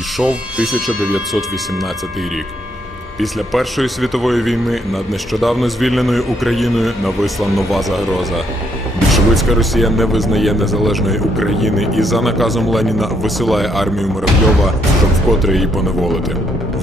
Йшов 1918 рік. Після Першої світової війни над нещодавно звільненою Україною нависла нова загроза. Більшовицька Росія не визнає незалежної України і за наказом Леніна висилає армію Муравйова, щоб вкотре її поневолити.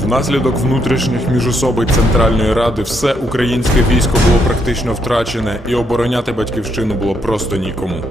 Внаслідок внутрішніх міжособиць Центральної Ради все українське військо було практично втрачене, і обороняти батьківщину було просто нікому.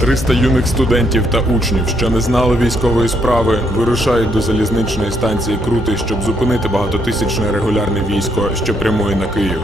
300 юних студентів та учнів, що не знали військової справи, вирушають до залізничної станції Крути, щоб зупинити багатотисячне регулярне військо, що прямує на Київ.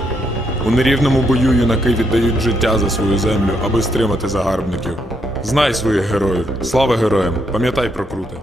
У нерівному бою юнаки віддають життя за свою землю, аби стримати загарбників. Знай своїх героїв, слава героям, пам'ятай про круте.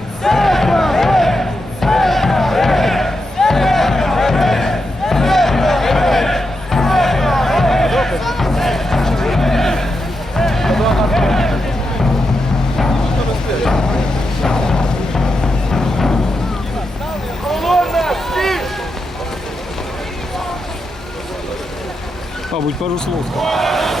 Мабуть, пару слов.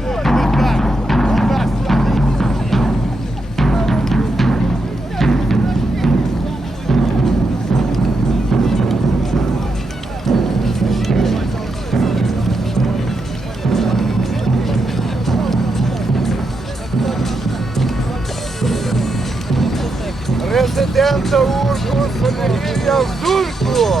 президента Урсу Сергія Зурку.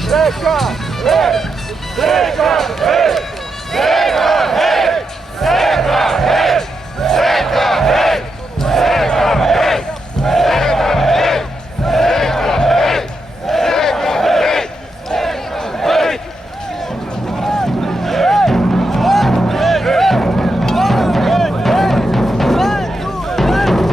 Жека! Гей! Жека! Гей!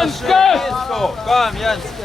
Кам'янське! Кам'янське!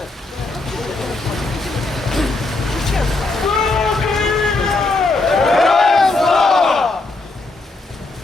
Героям слава!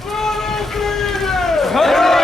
Слава Україні! Героям!